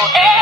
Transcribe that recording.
over.